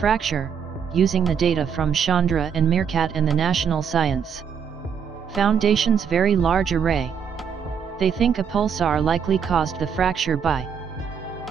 Fracture, using the data from Chandra and MeerKAT and the National Science Foundation's Very Large Array. They think a pulsar likely caused the fracture by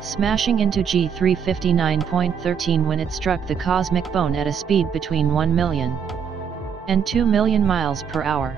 smashing into G359.13 when it struck the cosmic bone at a speed between 1 million and 2 million miles per hour.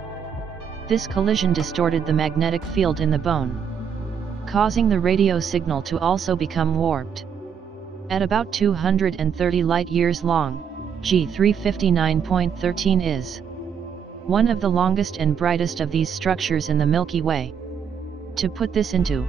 This collision distorted the magnetic field in the bone, causing the radio signal to also become warped. At about 230 light-years long, G359.13 is one of the longest and brightest of these structures in the Milky Way. To put this into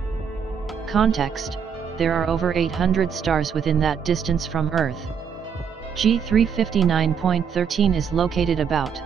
context, there are over 800 stars within that distance from Earth. G359.13 is located about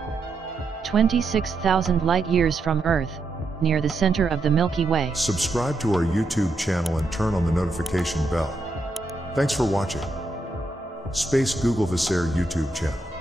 26,000 light-years from Earth, near the center of the Milky Way. Subscribe to our YouTube channel and turn on the notification bell. Thanks for watching. Space Googlevesaire YouTube channel.